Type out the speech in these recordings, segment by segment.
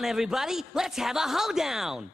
on, everybody. Let's have a hoedown.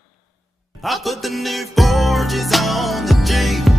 I put the new forges on the G.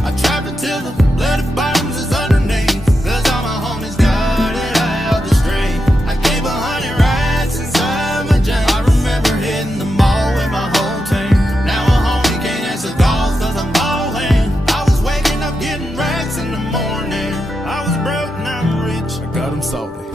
I trapped until the bloody bottoms is underneath. Cause all my homies got it out the street. I gave a hundred rats inside my jeans. I remember hitting the mall with my whole team. Now a homie can't answer calls cause I'm ballin'. I was waking up getting racks in the morning. I was broke, now I'm rich. I got him salty.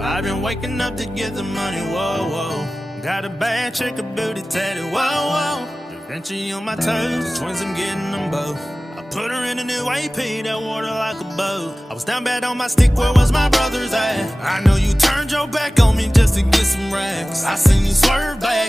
I've been waking up to get the money, whoa, whoa. Got a bad chick, a booty tatted, whoa, whoa. Vinci on my toes, twins, I'm getting them both. I put her in a new AP, that water like a boat. I was down bad on my stick, where was my brother's at? I know you turned your back on me just to get some racks. I seen you swerve back,